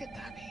could that be?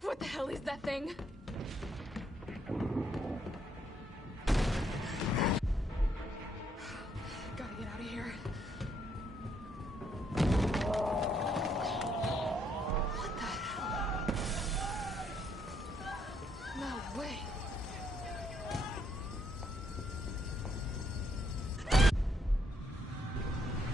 What the hell is that thing?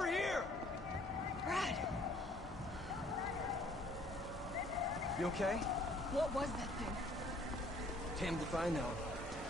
Over here! Brad, You okay? what was that thing? Damned if I know.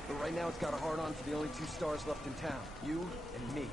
But right now it's got a hard on for the only two stars left in town. You and me.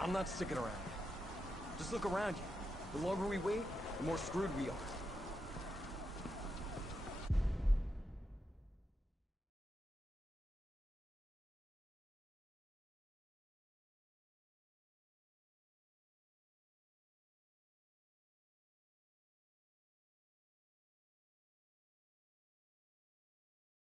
I'm not sticking around. Just look around you. The longer we wait, the more screwed we are.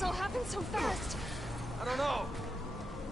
This all happened so fast? I don't know.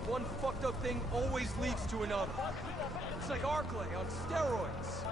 One fucked up thing always leads to another. It's like Arklay on steroids.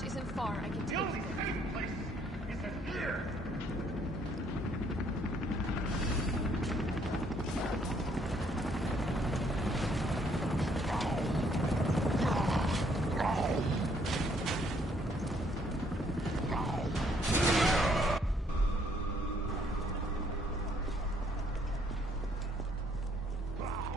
Garage isn't far.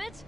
It!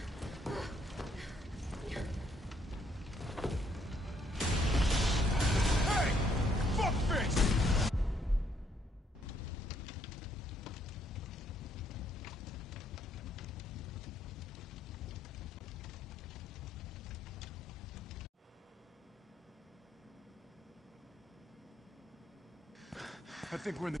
Think we're in the...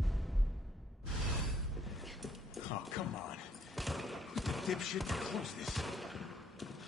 Oh, come on. Dipshit to close this?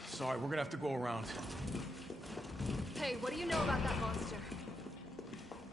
Sorry, we're gonna have to go around. Hey, what do you know about that monster?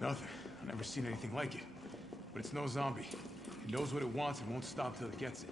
Nothing. I've never seen anything like it. But it's no zombie. It knows what it wants and won't stop till it gets it.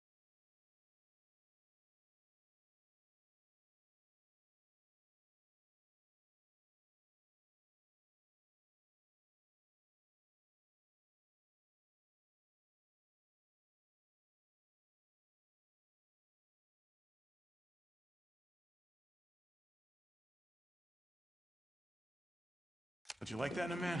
Don't you like that in a man?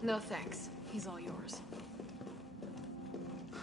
No thanks. He's all yours.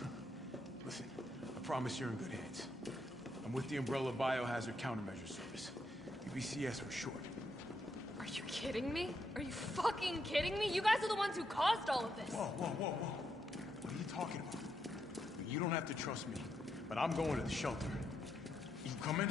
Listen, I promise you're in good hands. I'm with the Umbrella Biohazard Countermeasure Service. UBCS for short. Are you kidding me? Are you fucking kidding me? You guys are the ones who caused all of this. Whoa, whoa, whoa, whoa. What are you talking about? You don't have to trust me, but I'm going to the shelter. You coming?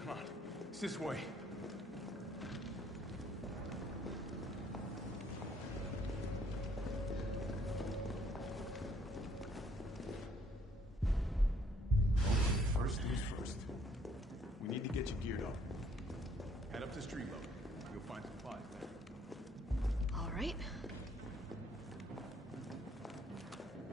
Come on, it's this way.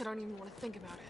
I don't even want to think about it.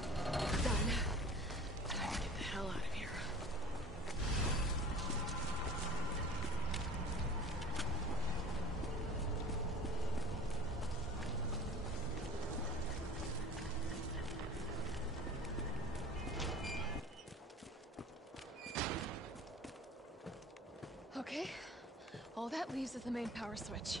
All that leaves is the main power switch.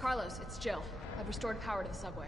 Carlos, it's Jill. I've restored power to the subway.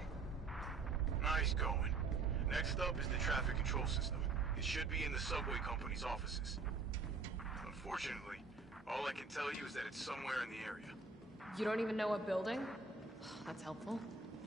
Nice going. Next up is the traffic control system. It should be in the subway company's offices. Unfortunately, all I can tell you is that it's somewhere in the area. You don't even know what building? That's helpful.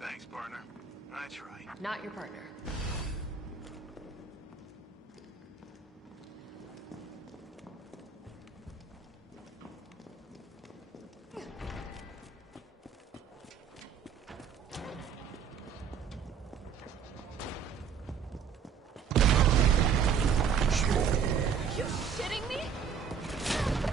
Thanks, partner. I try. Not your partner.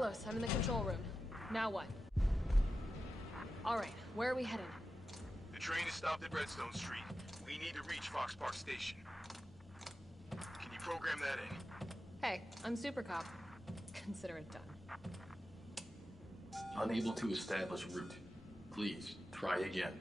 Carlos, I'm in the control room. Now what? Alright, where are we headed? The train is stopped at Redstone Street. We need to reach Fox Park Station. Can you program that in? Hey, I'm Super Cop. Consider it done. Unable to establish route. Please, try again.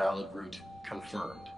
Valid route confirmed.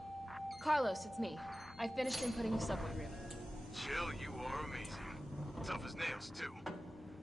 Carlos, it's me. I finished inputting the subway route. Jill, you are amazing. Tough as nails, too.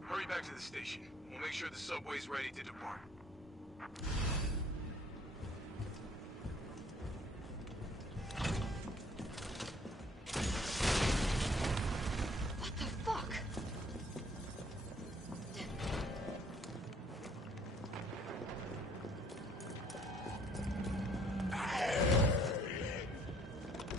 Hurry back to the station. We'll make sure the subway's ready to depart.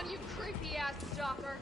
On, you creepy ass stalker!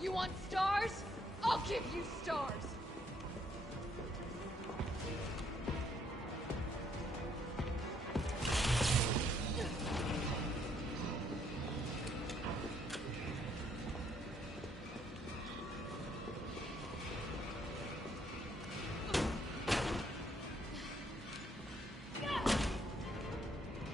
You want stars? I'll give you stars!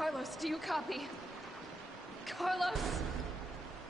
Carlos, do you copy? Carlos!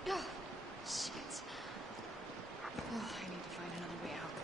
Ugh, shit. Oh, I need to find another way out.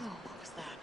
Oh, what was that?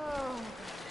Oh, God.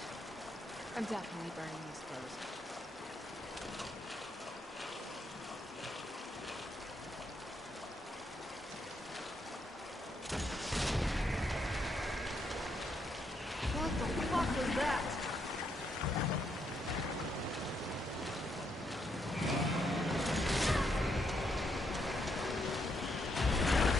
I'm definitely burning these clothes.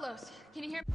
Carlos, can you hear me?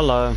Hello.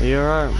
Are you alright?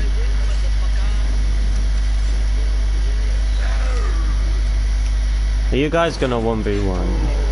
Are you guys gonna 1v1?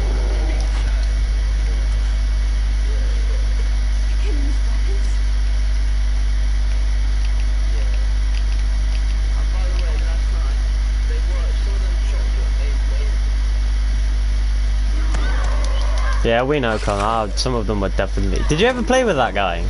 Yeah, we know, Con. Ah, some of them were definitely. Did you ever play with that guy?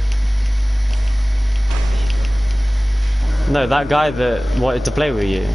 No, that guy that wanted to play with you.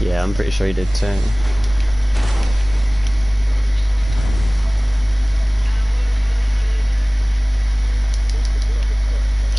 Yeah, I'm pretty sure he did too.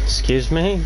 Excuse me?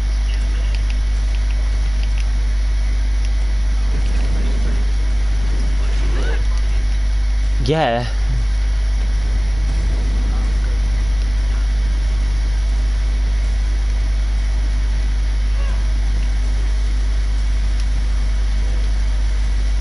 Yeah.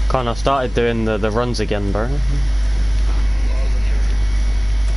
Con, I started doing the, the runs again, bro.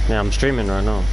Yeah, I'm streaming right now.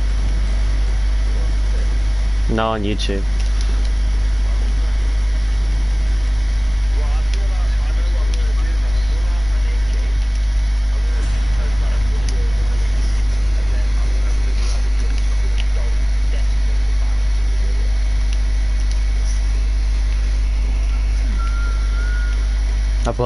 No, on YouTube.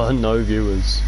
no viewers.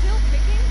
Still kicking?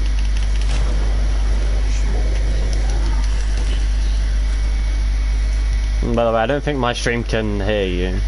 By the way, I don't think my stream can hear you,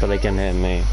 but they can hear me.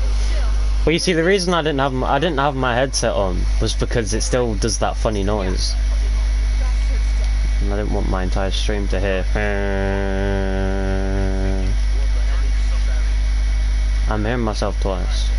Well, you see, the reason I didn't have my, I didn't have my headset on was because it still does that funny noise, and I didn't want my entire stream to hear. I'm hearing myself twice.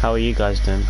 How are you guys doing?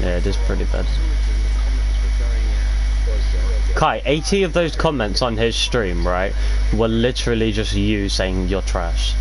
Yeah, it is pretty bad. Kai, 80 of those comments on his stream, right, were literally just you saying you're trash.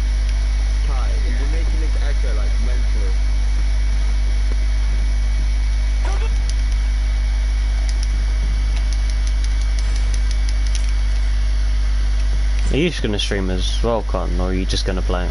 Are you just gonna stream as well, Con, or are you just gonna play?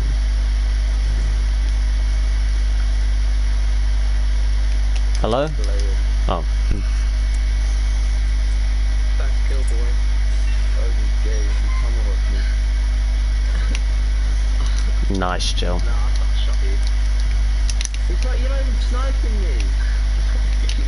Hello? Oh. Nice, Jill. It's like even sniping me.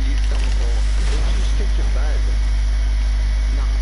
you dumb It's just such a bad. Nah.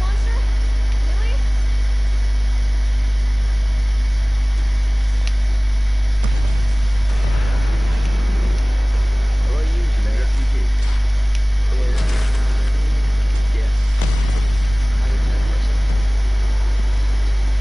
Monster? Really?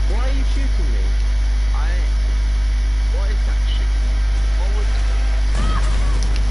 Well,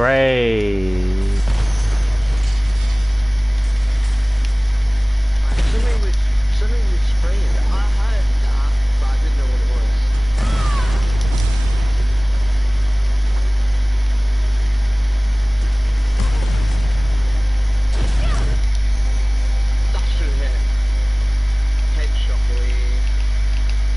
Great.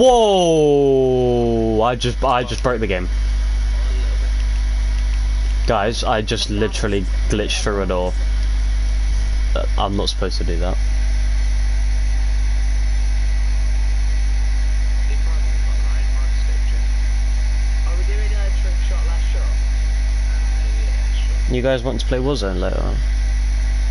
Whoa! I just I just broke the game. Guys, I just literally glitched through a door. Uh, I'm not supposed to do that. You guys want to play Warzone later on?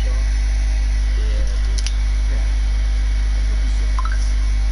Sure. Yeah,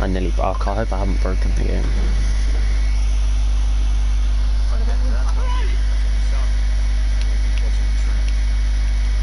I nearly. broke. I hope I haven't broken the game.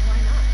Why not?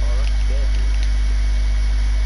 Oh, that's good.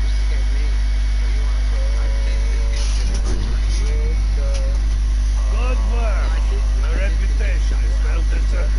This is gonna be. What do you want to go? I think this game's gonna be Good work. Your reputation is well deserved.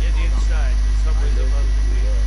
Get inside. The subway's about to leave.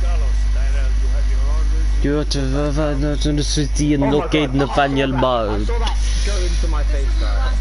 Carlos, Tyrell, you have your orders. You have to to the city and locate Nathaniel I saw that go into my face, guys.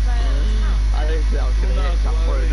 I didn't think I was gonna hit that for it.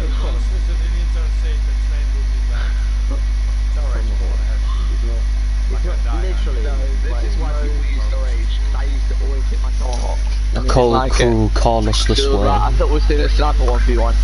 Literally, this is why people use the rage. 'cause I used to always hit my door. Oh. A cold, like it. cruel Carlos this Still, way. I thought we was doing a sniper 1v1.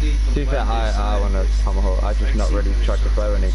To be fair, I, I want to tomahawk. I just not really tried to throw any.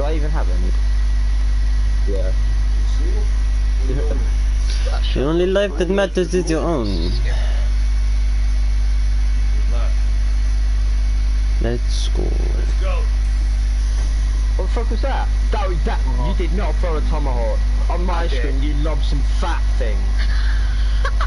Do I even have any? Yeah. The only life that matters is your own. Let's go. What the fuck was that? That was that. You did not throw a tomahawk. On my screen, you lobbed some fat thing.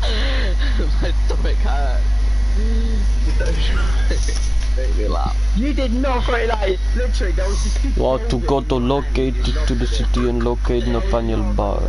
my stomach hurt. Make me laugh. You did not throw it like literally. There was this. big You are to go to locate You to the city and locate Nathaniel Bard.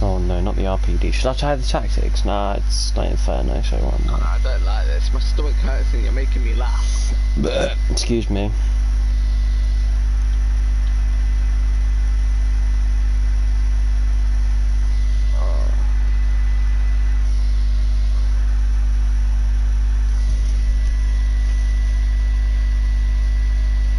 Oh no, not the RPD. Should I try the tactics? Nah, it's not Inferno, so I'm not. I don't like this. My stomach hurts and you're making me laugh. Excuse me.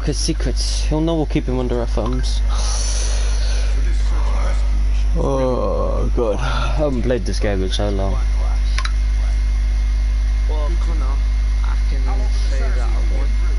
To all of Darkest secrets, he'll know we'll keep him under our thumbs. So this search and rescue mission. Oh god, I haven't played this game in so long. Well, I can How long say that I won. even get through?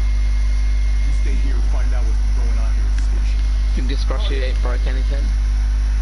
You stay here and find out what's going on here at the station. Fingers crossed you ain't broke anything.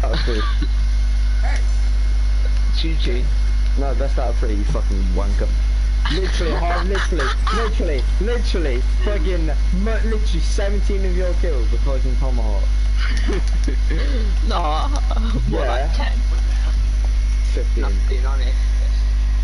Out of three. Hey, GG. no, that's out of three, you fucking wanker. Literally, hard, literally, literally, literally, fucking, literally 17 of your kills were fucking tomahawk. no, more Yeah. like 10. 15. I'm being honest.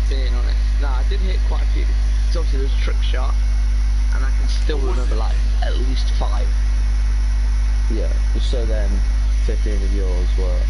Being honest. No, I did hit quite a few. It's obviously there's a trick shot. And I can still remember like at least five. Yeah, so then 15 of yours were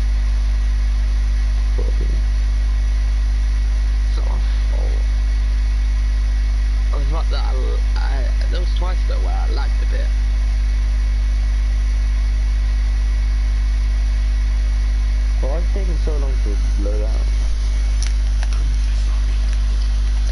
fucking. So. I was like that. I, I, there was twice though where I lagged a bit. Why is it taking so long to load out?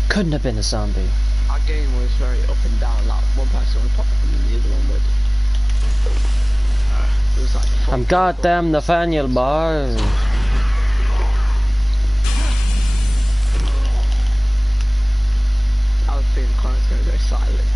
Couldn't have been a zombie. Our game was very up and down. Like one person would pop and the other one would. It like. I'm goddamn Nathaniel Bar. I was thinking Connor's gonna go silent.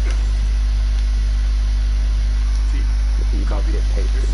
You about to get pasted.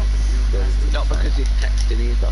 There's- Not because he's texting either.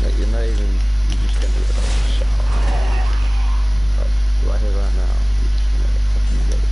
Like, you're not even, you're just gonna get like, shut up. Like, right here, right now, you're just gonna fucking get it.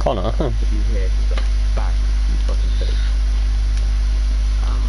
Connor. If you hear, you go back, you fucking face. Um,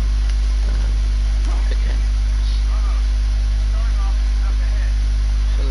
uh, okay.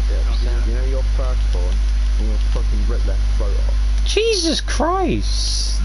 Feel a bit. You know your firstborn, I'm gonna fucking rip their throat off. Jesus Christ!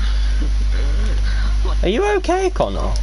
Are you okay, Connor?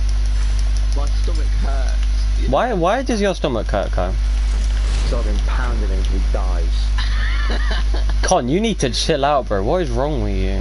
My stomach hurts. You Why why does your stomach hurt, Kyle? So I've been pounding him until he dies. Con, you need to chill out, bro. What is wrong with you?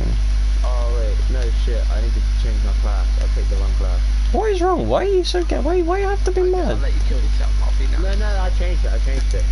Oh wait, no shit, I need to change my class. I picked the wrong class. What is wrong? Why are you so get? Why why you have to be I'll mad? let you kill yourself. I'll be No, no, I changed it, I changed it.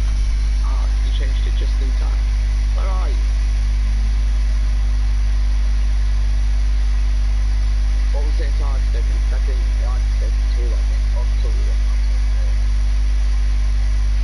Ah, you changed it just in time. Where are you? What was it hard to do? I think the hard to do two, I think. Or two, I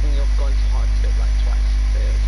think you've gone to hard to like twice. Failed.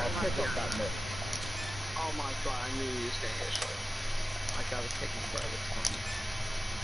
I'll pick up that bit. My god, I knew he was to get shot. Like I was taking forever to come.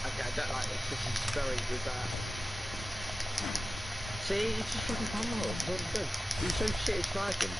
Okay, I don't like this. This is very reserved. See, it's just fucking tomahawk. Good. You're so shit at sniping.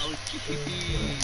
Oh, jeez.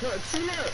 Look, see look!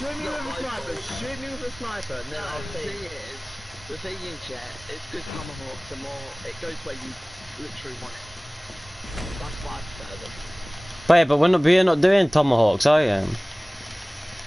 Shoot me with a sniper, shoot me with a sniper, and then No, I'll see. the thing is, the thing is, yeah, it's good tomahawks are more, it goes where you literally want it. Wait, but we're not—we're not doing tomahawks, are you?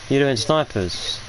You're doing snipers.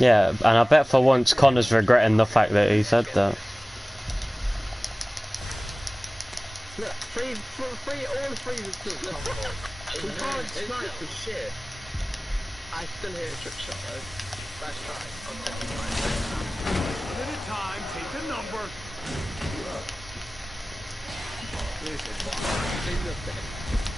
Yeah, and I bet for once Connor's regretting the fact that he said that. Look, free, free, all three of us took tomahawks. We can't snipe for shit. I still hear a trick shot though. That's right. One at a time, take a number.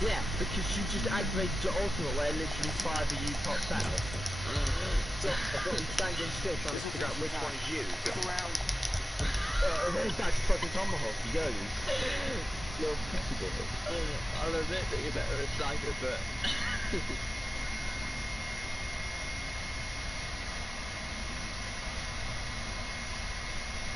Yeah, because you just activated your ultimate where literally five of you popped out. Look, I've got them standing still trying to figure out which one is you. Uh, that's fucking tomahawk, you go. Little pussy boy. Uh, I'll admit that you're better at sniper, but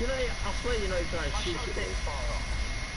You know, I swear you know you're trying to shoot at me.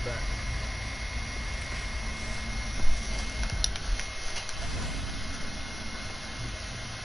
But...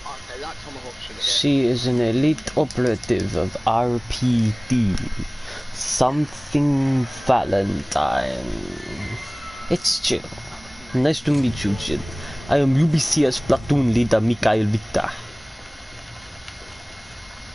okay, that tomahawk should hit. She is an elite operative of RPD. Something Valentine. It's chill. Nice to meet you, Jill. I am UBCS platoon leader Mikhail Victor.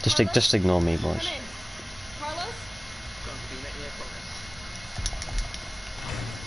Just, just ignore me, boys. in. Carlos? Go on, you make me a promise.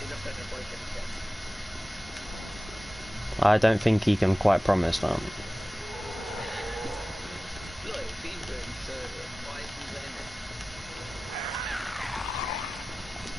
You're not gonna break anything. I don't think he can quite promise that.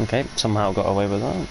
Okay, somehow got away with that.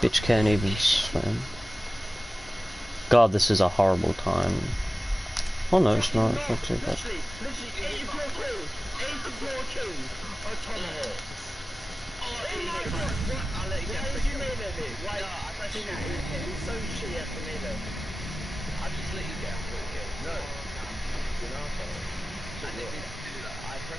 Bitch can't even swim. God, this is a horrible time. Oh no, it's not. It's not too bad. Literally,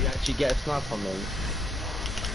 you actually get a snipe on me.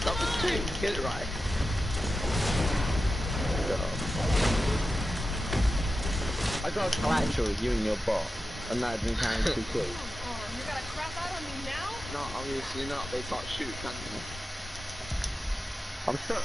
That was two. Get it right. I got a collateral with you and your bot, and that didn't count too quick. Oh, you're gonna crap out on me now? No, obviously not. They can't shoot, can they? I'm stuck.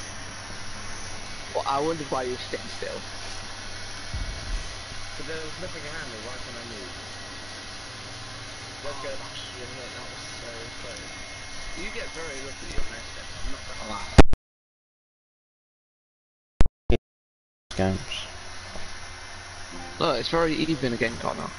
Well, I wondered why you were sitting still. But there was nothing around me, why can't I move? Let's go back to the hit. That was so close. You get very lucky on this step. I'm not gonna lie. Games. Look, it's very even again, Connor.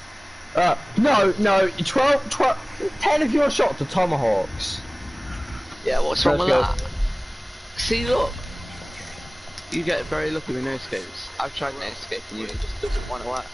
Uh, no, no, 12, 12, 10 of your shots are tomahawks. Yeah, what's wrong with go. that? See, look. You get very lucky with no scopes. I've tried no scope and you it just doesn't want to work.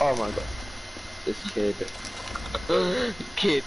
Oh my god. This kid. Kid.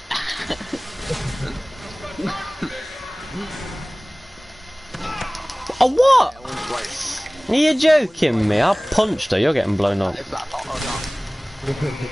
Oh what? That one's right. Are you joking me? I punched her. You're getting blown up. If that's hot or not.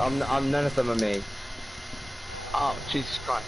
I'm, I'm none of them are me. Oh, Jesus Christ.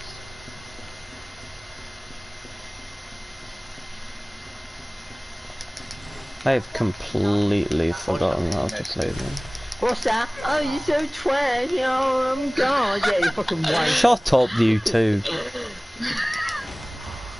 I've completely forgotten how to play them. What's that? Oh, you're so trash. Oh, I'm God. Yeah, you fucking wank. Shut up, you two.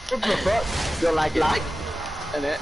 What the fuck? You're like that. And it.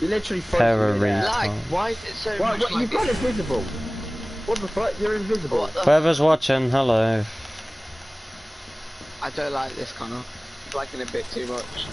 You literally Terror fucking me. Like, why is it so What, much what, like you've got it? invisible. What the fuck? You're invisible. What the Whoever's watching, hello. I don't like this, Connor. It's liking it a bit too much.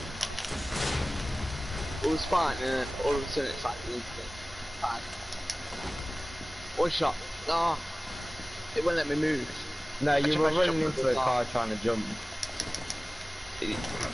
It was fine, and then all of a sudden it's like instant. Bad. One shot. Ah. It won't let me move. No, you were running into was a off. car trying to jump.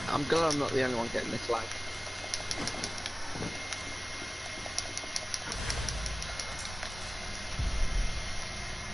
I'm glad I'm not the only one getting this lag.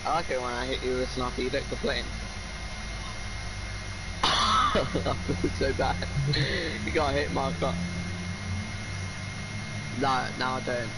I like it when I hit you with a sniper, you don't complain. So bad. you got hit mark up. No, no, I don't.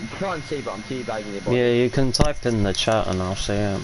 You can't see, but I'm teabagging your body. Yeah, you can type in the chat and I'll see it.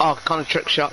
Oh, kind of trick shot.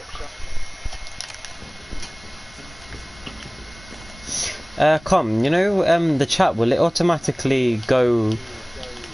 Uh, com, you know, um, the chat, will it automatically go,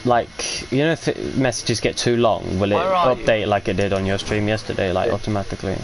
like, you know if it, messages get too long, will it Where are you? update like it did on your stream yesterday, like, automatically?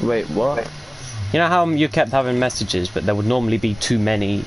Wait, what? You know how you kept having messages, but there would normally be too many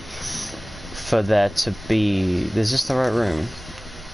for there to be... Is this the right room?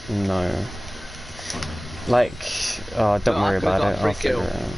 No. Like, oh, don't No, worry could've about it, free I'll figure kill. it out.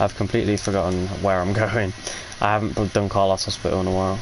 I've completely forgotten where I'm going. I haven't done Carlos Hospital in a while.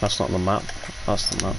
That's not the map, that's the map.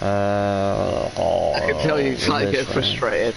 Uh, oh, I can tell you trying to get way. frustrated.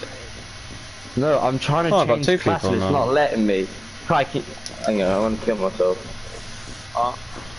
No, I'm trying to Oh, I've got change two class people and it's not letting me. Crikey. Hang on, I want to kill myself. Oh,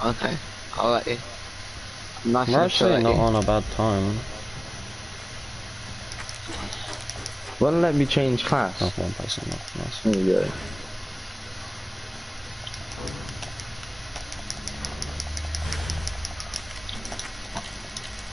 okay. I'll let you. Nice We're enough to actually not on a bad time. Won't let me change class. Oh, one person left, nice. There you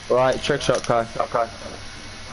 go. Right, trick shot, Kai. Okay.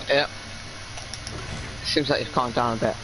Yep. Seems like you've calmed down a bit.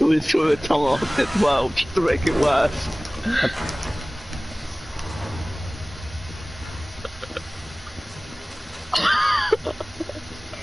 we threw a tongue off as well, just to make it worse.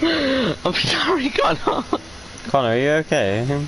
I'm sorry, Connor. Connor, are you okay?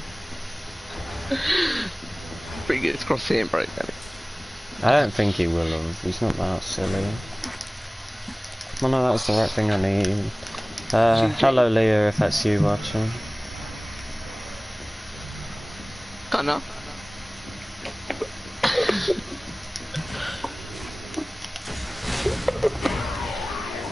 Bring it across the break then. I don't think he will have. He's not that silly. Well, no, that was the right thing I need. Uh, hello, Leah, if that's you watching. Connor.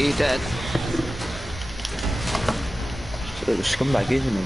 You dead? Little scumbag, isn't he?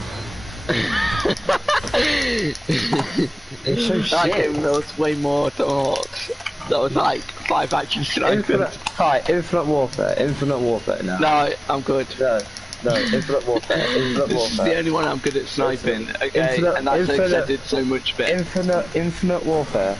it's so That shit. game was way more talks. That was like five action strikers. Infinite, Kai, infinite warfare, infinite warfare now. No, I'm good. No, no, infinite warfare, infinite This is the only one I'm good at sniping, okay? Infinite- and that's infinite- accepted so much better. Infinite, infinite warfare.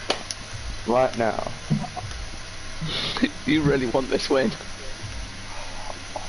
Right now. you really want this win.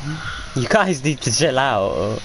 You guys need to chill out.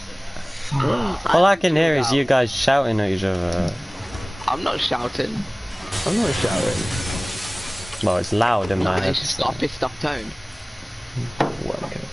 All I can hear is you guys shouting at each other. I'm not shouting. I'm not shouting. Well, it's loud in my No, head. it's just got a pissed off tone. Wanker.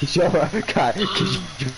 You're a guy,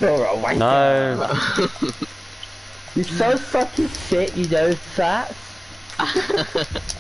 you're a wanker. No, You're so fucking fit, you know, fat.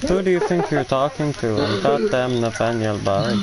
who do you think you're talking to? I'm goddamn Nathaniel Barry.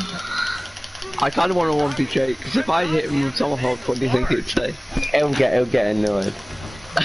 I kind of want to 1v because if I hit him with Tomahawk, what do you think he'd say? He'll get, he'll get annoyed.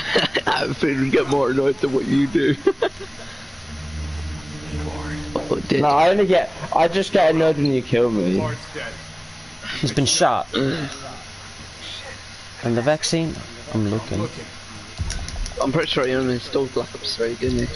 I think he'd get more annoyed than what you do. What did? No, I only get, I just get annoyed when you kill me. He's been shot. And the vaccine? I'm looking. I'm pretty sure he only installed Black Ops 3, didn't he?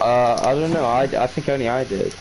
Uh, I don't know, I, I think only I did.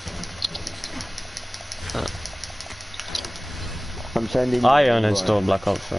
I'm sending I you- uninstalled Black Ops 3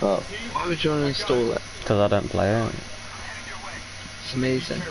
Oh. Why would you uninstall it? because I don't play it. It's amazing.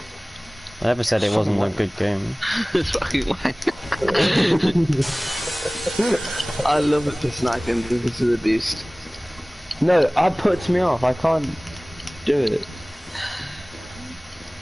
I never said it wasn't a good game. it's fucking wank. I love it, the sniping because of the beast. No, that puts me off, I can't do it.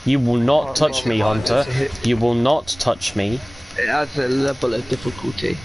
You will not touch me, Hunter. You will not touch me. It adds a level of difficulty.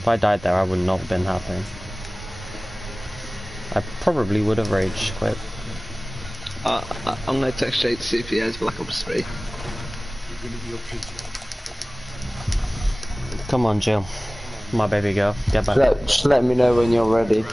If I died there, I would not have been happy. I probably would have rage quit. Uh, I- I'm gonna text Jay to see if he has Black Ops 3. Come on, Jill. My baby girl. Get back. Let, just let me know when you're ready.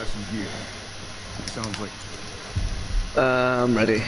Uh, I'm ready.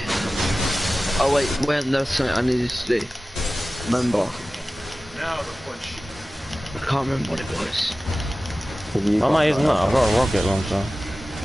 Oh wait, wait, there's something I needed to do. Remember. I can't remember what it was. Have you Why am got I using that? I've got a rocket launcher.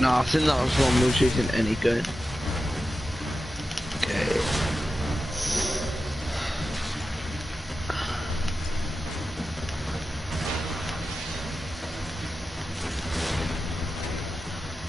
No, I think that was one which isn't any good. Okay.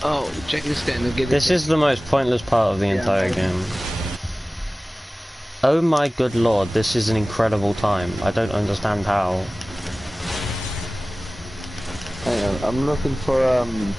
Oh, check this down and get This is the most pointless part of the Yeah. entire game. Oh my good lord, this is an incredible time. I don't understand how. Hang on, I'm looking for um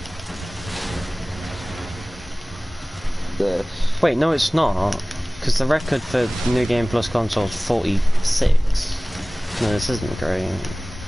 this. Wait, no it's not. Because the record for New Game Plus console is 46. No, this isn't great.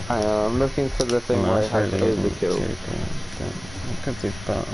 Hang on, I'm looking for the thing No, where it has really overkill. It could be better.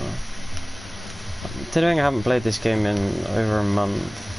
Considering I haven't played this game in over a month.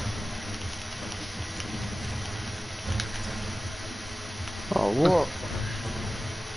Oh what?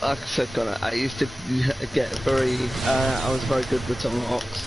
Like I said, Connor, I used to get very, uh, I was very good with tomahawks.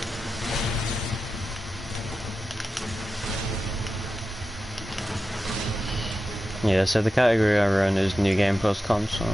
Yeah, so the category I run is New Game Plus console.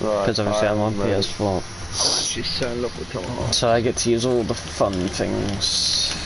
Right. Because obviously I'm on I'm ready. PS4. She's so in love with tomahawks. So I get to use all the fun things.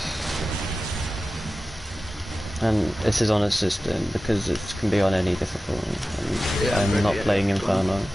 And this is on a system because it can be on any difficulty. And Yeah, I'm really, not playing it's fun. Inferno.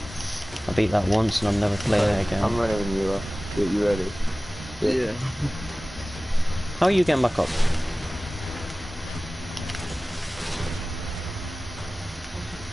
I beat that once and I'm never playing it again. I'm ready when you are. Get you ready. Yeah. How are you getting back up?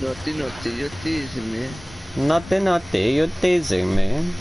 Naughty, naughty, you're teasing me. Nothing, nothing, you're teasing me.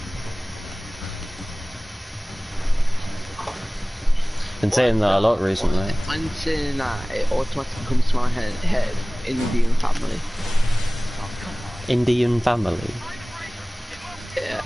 Been saying that a lot recently. I'm saying that, it automatically comes to my head, head Indian family. Indian family. Yeah.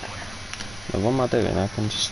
Now, what am I doing? I can just...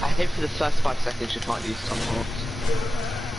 I hit for the first five seconds you can't use tomahawks.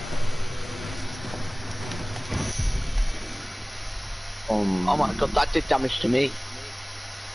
Um, Oh my god, that did damage to me.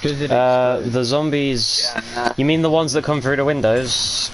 Uh, the zombies... Yeah. You mean the ones that come through the windows?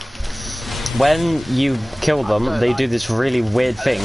When you kill them, they do this really weird thing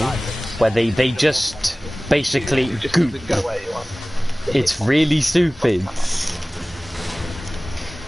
where they, they just basically You just goop. go where you want. It's really stupid.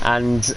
And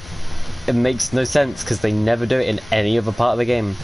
it makes no sense because they never do it in any other part of the game.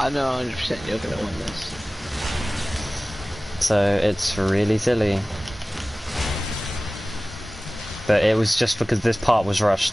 I know 100% you're gonna win this. So it's really silly. But it was just because this part was rushed.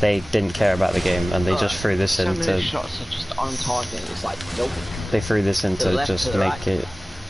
They didn't care about the game and they oh, just threw this so in many to shots are just on target. It's like, nope. they threw this in To to the left, just make right. it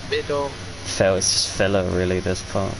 Middle, fill it's just filler really this part.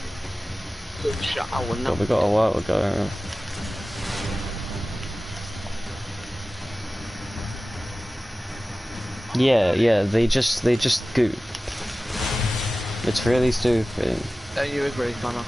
good shot. I will But we got a while to go. Yeah, yeah, they just they just goop. It's really stupid. Don't you agree, Connor?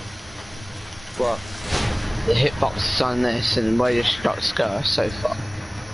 What? The hitboxes on this and where your shots go so far.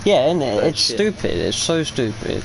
Yeah, and it? It's shit. stupid. It's so stupid.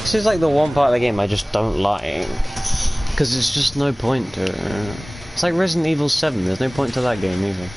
This is like the one part of the game I just don't like. Because there's just no point to it. It's like Resident Evil 7, there's no point to that game either.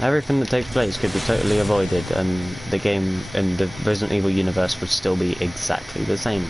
Everything that takes place could be totally avoided and the game and the Resident Evil universe would still be exactly the same.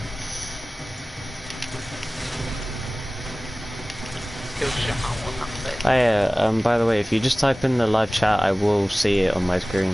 Good shot. I will not say. Oh yeah, um, by the way, if you just type in the live chat, I will see it on my screen.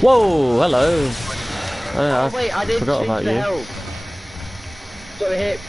Whoa, hello. Oh, I wait, I didn't forgot about you. help. Got a hit.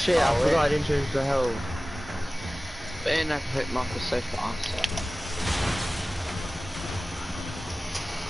Shit, I Oh, forgot I didn't choose the help. But in that hit marker so fast.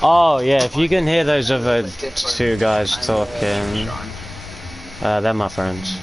Oh yeah, if you can hear those other two guys uh, talking, uh, they're my friends.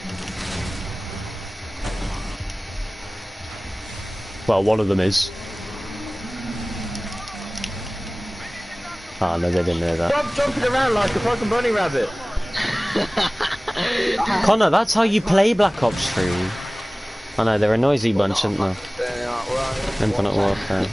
Well, one of them is. Oh no, they didn't know that. Stop jumping around like a fucking bunny rabbit. Connor, that's how you play Black Ops 3. I know, they're a noisy bunch, aren't they? They are. Infinite Warfare.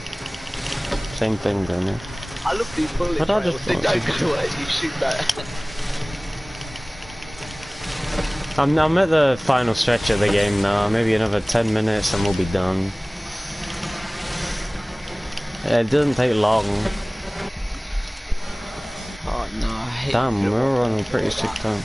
Same thing, don't you? I love these bullets. But I just they don't go away. You shoot that. I'm, I'm at the final stretch of the game now. Maybe another 10 minutes and we'll be done. Yeah, it doesn't take long. Oh no, I hate Damn, we're on a pretty sick time.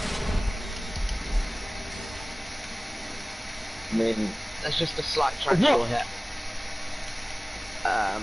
Mean, That's just a slight transfer hit. Um,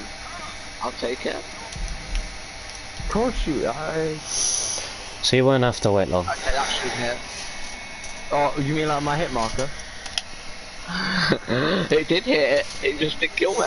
I'll take it. of course you. I. So you won't have to wait long. Okay, that should hit. Oh, you mean like my hit marker? it did hit it, it just didn't kill me.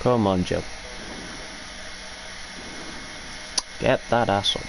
Come on, Joe. Get that asshole.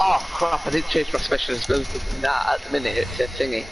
Oh crap, I didn't change my specialist ability. Nah, at the minute it's a thingy.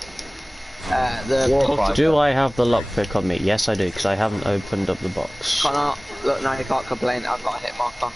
Uh, the Do I have the lockpick on me? Yes, I do, because I haven't opened up the box. Connor, look now you can't complain, I've got a hit marker.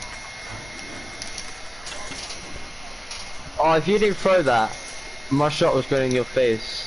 Oh, if you didn't throw that, my shot was going in your face.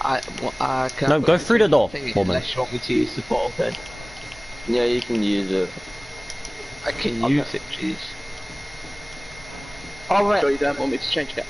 I, well, uh, can No, go through the door, woman. Unless you want me to use the portal pin. Yeah, you can use it. I can Okay. use it, jeez. Oh wait, Sure you don't want me to change it?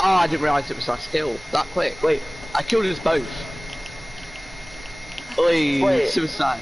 Oh, I didn't realise it was like still that quick. Wait, I killed us both. Oi, Wait. suicide.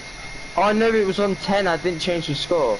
oh, I know it was on 10, I didn't change the score.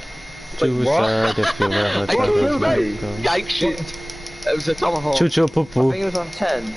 Wait, what? Suicide if you ever I tried killed to you, let Yikes, shit. It was a tomahawk. Choo choo poo I think it was on 10.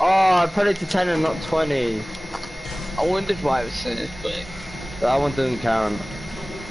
Oh, I put it to 10 and not 20. I wondered why it was so quick. That one didn't count.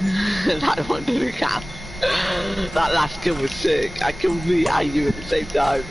that one didn't count. that last kill was sick. I killed me and you at the same time.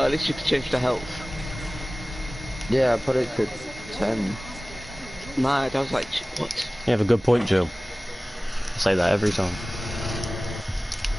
Oh, at least you could change the health. Yeah, I put it to 10. Mad, I was like, what? You have a good point, Joe. I say that every time.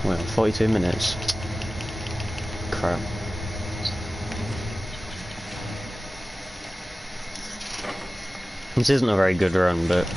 Well, 42 minutes. Crap. This isn't a very good run, but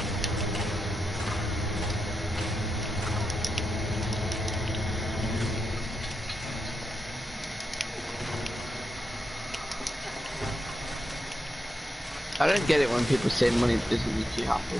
I don't get it when people say money doesn't make you happy.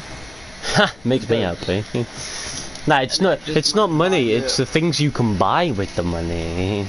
ha, makes me happy. nah, it's not. just It's not money. yeah. It's the things you can buy with the money.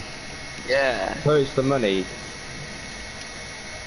Yeah. So it's the money.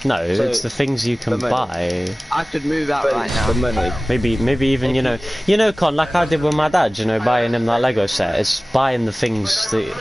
No, So, it's the things you can buy. I could move out But right now. the money. Maybe, maybe even you know, you know, Con, like I did with my dad. You know, buying him that Lego set. It's buying the things that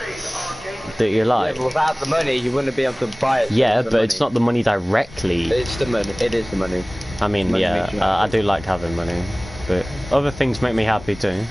that you like. Yeah, but without the money, you wouldn't be able to buy it. Yeah, the but it's not the money directly. It's the money. It is the money. I mean, money yeah, uh, I do like having money, but other things make me happy too.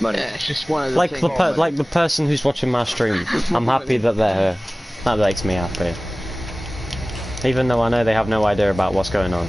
Money. Yeah, it's just one of the Like things. the per like the person who's watching my stream. I'm happy that they're here. That makes me happy. Even though I know they have no idea about what's going on.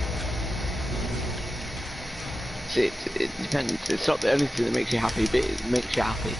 it, it depends. It's not the only thing that makes you happy, but it makes you happy.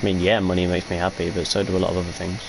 I mean, yeah, money makes me happy, but so do a lot of other things.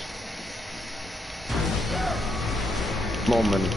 More money.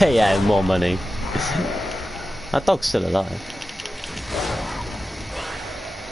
yeah, more money. that dog's still alive.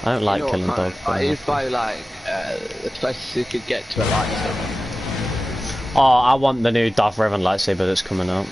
I don't like you know killing dogs. man? but Like, I'm if I like uh, the closest you could get to a lightsaber. Oh, I want the new Darth Revan lightsaber that's coming out.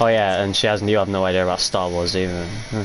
Oh yeah, and she has you have no idea about Star Wars either. Huh.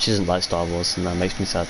She doesn't like Star Wars, and that makes me sad.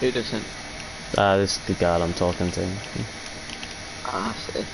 Who doesn't? Uh, this is the girl I'm talking to. Ah, I see.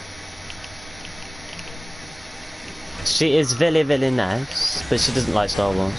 She is very, very nice, but she doesn't like Star Wars.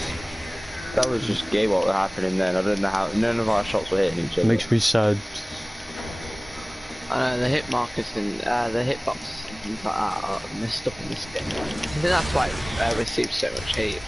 That was just gay what was happening then. I don't know how. None of our shots were hitting each other. Makes me sad. I know the hit markers and uh, the hitbox and things like that are messed up in this game. I think that's why it uh, receives so much hate.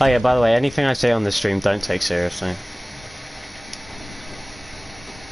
Oh yeah, by the way, anything I say on this stream, don't take seriously.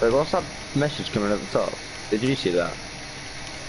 Wait, what's that message coming at the top? Did you see that?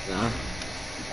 No.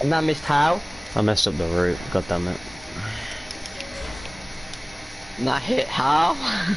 And that missed how? I messed up the route, god damn it. And that hit how?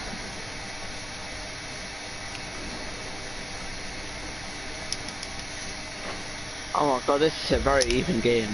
oh my god, this is a very even game.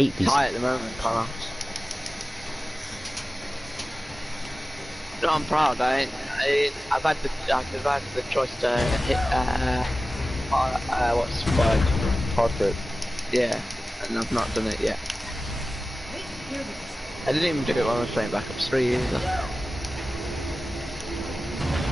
Hate these. Tie at the moment, Connor. No, I'm proud, I, I, I've had the I've had the choice to hit uh, uh, uh what's the word? Portrait. Yeah, and I've not done it yet. I didn't even do it when I was playing Black Ops 3 either.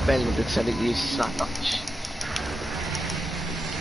Mainly because I didn't use snap notch.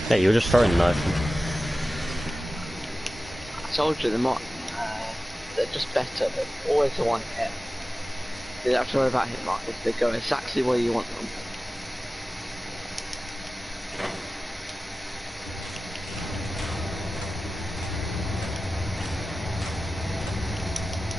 Yeah, you were just throwing the knife. You they're not. They're just better. They're always the one hit. You don't have to worry about hit markers. They go exactly where you want them.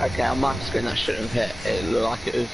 Okay, on my screen that shouldn't have hit. It looked like it was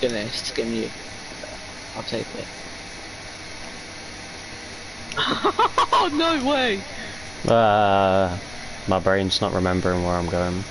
gonna skim you. I'll take it. oh no way! Uh, my brain's not remembering where I'm going.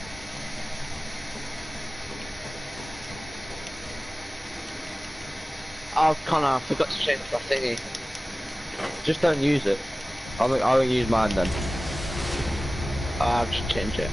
Oh Connor, I forgot to change my thingy. Just don't use it. I won't, I won't use mine then. I'll just change it.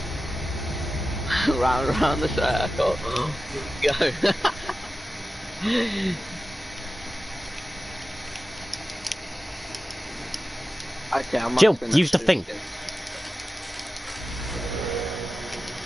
round round the circle. Go. okay, Jill, use the thing. skin.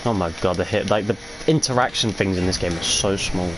Oh my god, the hit, like the interaction things in this game are so small.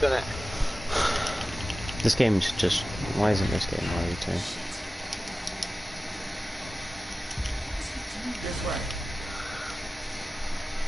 Gonna This game's just, why isn't this game Mario 2?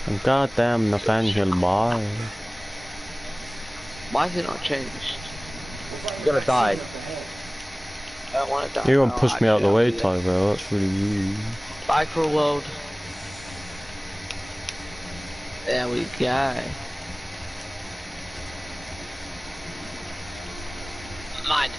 And goddamn Nathaniel boy. Why has it not changed? You're gonna die. I don't want to die. You won't No, push me out the way, actually, I'll do Tyro, that's really rude. it. Bye for a world. There we go. Mine.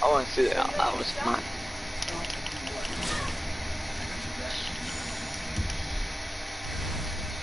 I want to see that. That was mine.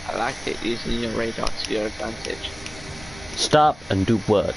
I like it using your radar to your advantage. Stop and do what?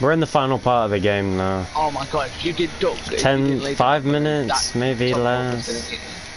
We're in the final part of the game now. Oh my god, if you get duck, Ten, lay five minutes, maybe less.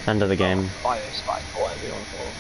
End of the game. Fire spike or whatever you want to call it.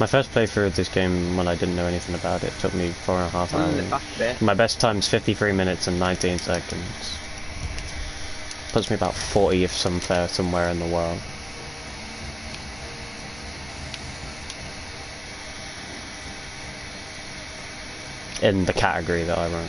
My first playthrough of this game, when I didn't know anything about it, took me four and a half Mm, hours. My best time's 53 minutes and 19 seconds. Puts me about 40th somewhere, somewhere in the world. In the category that I run.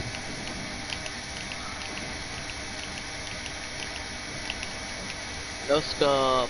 No scope.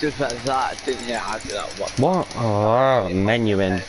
Just like that, I didn't hear how to do that. What? What? Oh, menuing.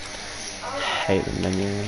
Hate the menuing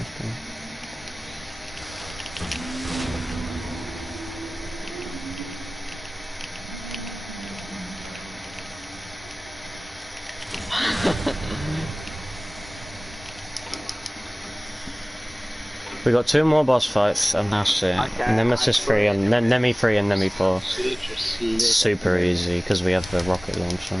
We got two more boss fights and that's it. Nemesis 3 and Ne- Nemi 3 and Nemi 4. Super easy because we have the rocket launcher.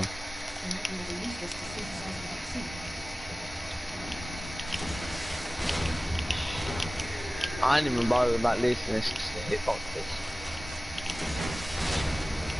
I didn't even bother about losing this to hitboxes.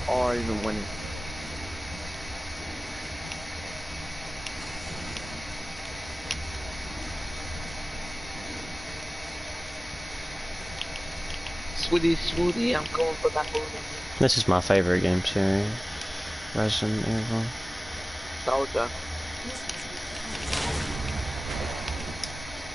Or even winning. Swoody, swoody, I'm going for that booty. This is my favourite game series. Resident Evil. Soldier.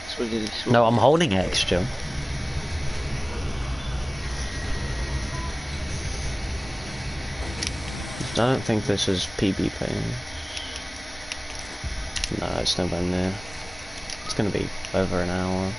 Swoody, swoody. No, I'm holding X, Joe. I don't think this is PB playing. No, it's nowhere near. It's gonna be over an hour.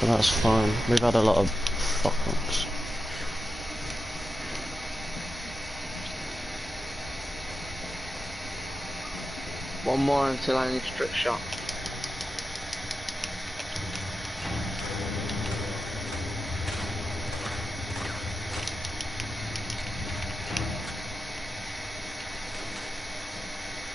But that's fine. We've had a lot of fuck ups. One more until I need a trick shot.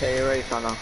Okay, you ready, Connor?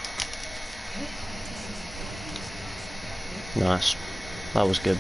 Nice. That was good.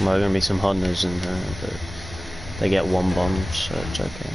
Well, there are gonna be some hunters in there, but they get one bomb, so it's okay.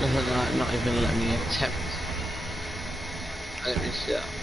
Doesn't even let me attempt. Let me see that.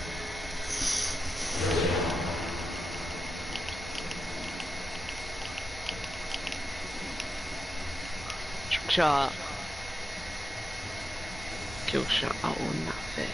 Shot. Kill shot on that bit.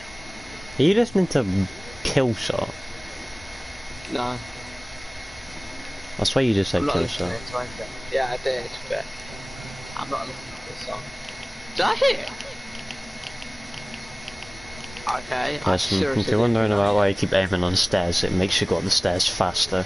Are you listening to Kill Shot? No. I swear you just said Kill Shot. Yeah, I did, but I'm not listening to this song. Did I hear? Okay, I Listen, if you're wondering about why you keep aiming on stairs, it makes you go up the stairs faster.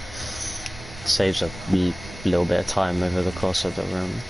Saves a little bit of time over the course of the room.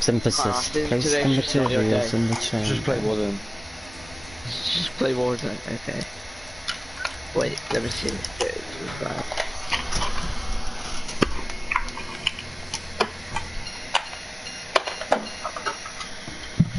Synthesis. Ah, Place today's the just not your materials in the Just play Warzone. Just play Warzone, okay. Wait, let me see if it is right.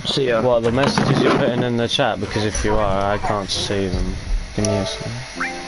See ya. What, the messages you're putting in the chat? Because if you are, I can't see them. Give me a second.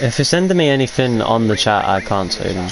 If you're sending me anything on the chat, I can't see them.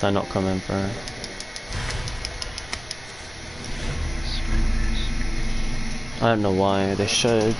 They're not coming through. I don't know why they should.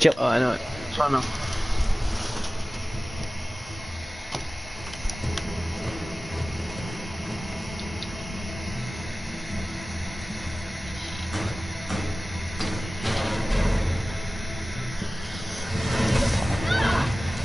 Yep. Oh, I know it. Try now.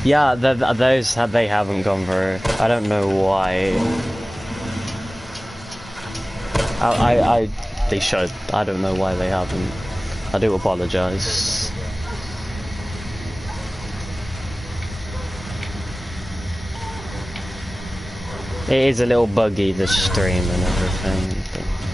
Yeah, th th those they haven't gone through. I don't know why. I, I, I, they should. I don't know why they haven't. I do apologize. It is a little buggy, the stream and everything.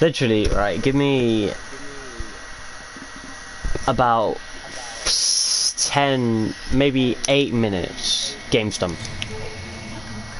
Literally, right, give me about 10, maybe 8 minutes. Game's done.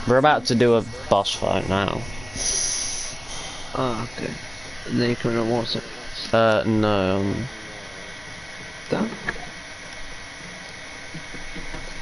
We're about to do a boss fight now. Oh, okay. And then you can run Warzone. Uh, no. Um, Done.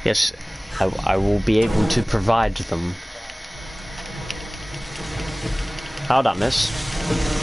yes, I, I will be able to provide them. How'd I miss?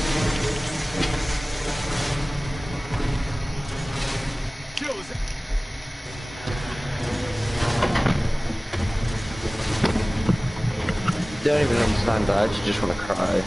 Don't even understand that. I actually just want to cry.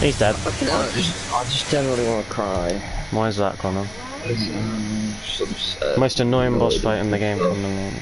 He's dead. I just, I just generally want to cry. Why is that, Connor? Um, just upset. Most annoying boss fight in the game from the moment.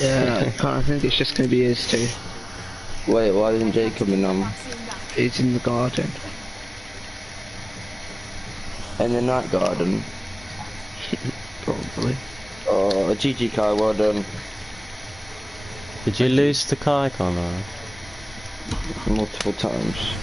Yeah, I think it's just gonna be his too. Wait, why isn't Jay come in on? He's in the garden. In the night garden? Probably. Oh, GG Kai, well done. Did you lose to Kai, Connor? Multiple times.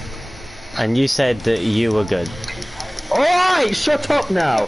And you said that you were good. Alright, shut up now!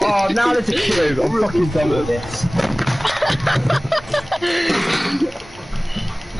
oh, now there's a queue. I'm fucking done with this.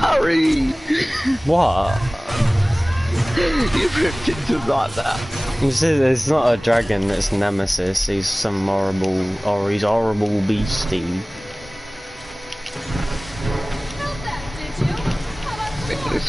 Harry! What? you ripped into like that. This is, it's not a dragon, it's Nemesis. He's some horrible, or he's horrible beastie.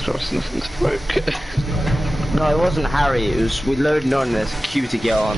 Fingers crossed nothing's broke. No, it wasn't Harry. It was we loading on. There's a queue to get on.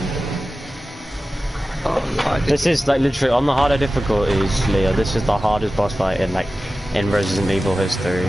oh, This is like literally on the harder difficulties, Leo. This is the hardest boss fight in like in Resident Evil history.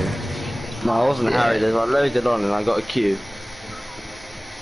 No, it wasn't Yeah. Harry. There's I loaded on and I got a queue.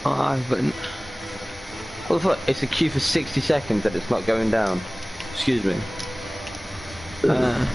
I haven't. What the fuck? It's a queue for 60 seconds and it's not going down. Excuse me. Uh,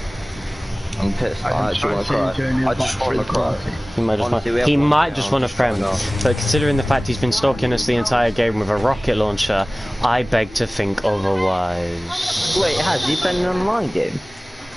I'm pissed. I I, actually want to cry. I just want to cry. He might just Honestly, want, he might just want a friend, but considering the fact he's been stalking us the entire game with a rocket launcher, I beg to think otherwise. Wait, has he been in an online game?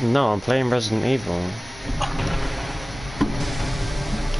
No, I'm playing Resident Evil.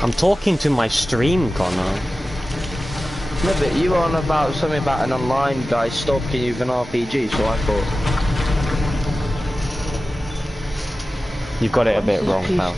I'm talking to my stream, Connor. No, but you were on about something about an online guy stalking you with an RPG, so I thought. You've got it a bit wrong, pal.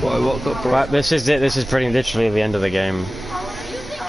Why, what got broke? Right, this is it. This is pretty literally the end of the game.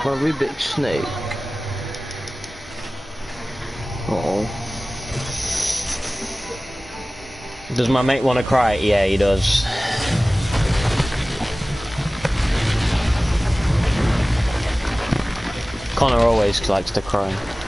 We big snake. Oh. Does my mate want to cry? Yeah, he does. Connor always likes to cry.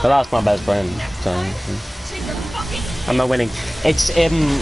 But that's my best friend, so... Am I winning? It's, um...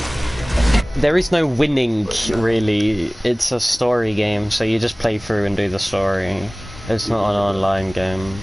There is no winning, really. It's a story game, so you just play through and do the story. It's not an online game.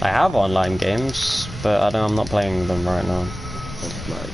I have online games, but I don't, I'm not playing them right now.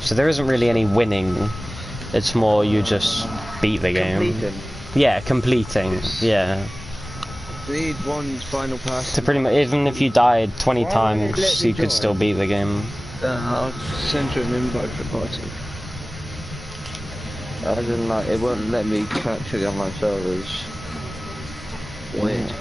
So there isn't really any winning. It's more you just beat the game. Yeah, completing. Yeah. Need one final pass. So pretty much, even if you died 20 Why times, won't it let me you could still beat the game. Uh, I'll send you an invite for party. I didn't like. It won't let me connect to the online servers. Weird.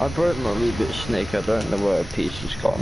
I broke my wee bit snake. I don't know where a piece has gone.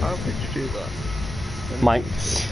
How could you do that? Mi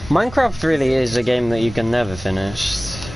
Minecraft really is a game that you can never finish.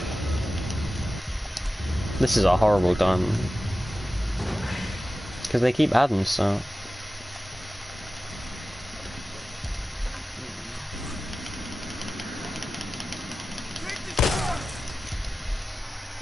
This is a horrible time. Because they keep adding so...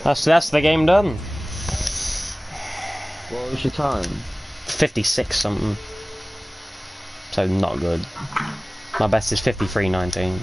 That's that's the game done. What was your time? 56 something. So not good. My best is 53.19.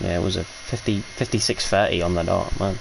Yeah, it was a 50 56.30 on the dot, man.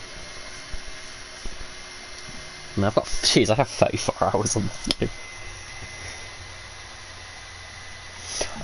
I've got, jeez, I have 34 hours on this game.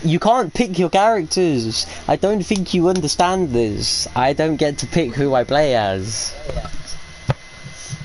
You can't pick your characters! I don't think you understand this. I don't get to pick who I play as.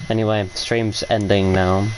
Anyway, stream's ending now.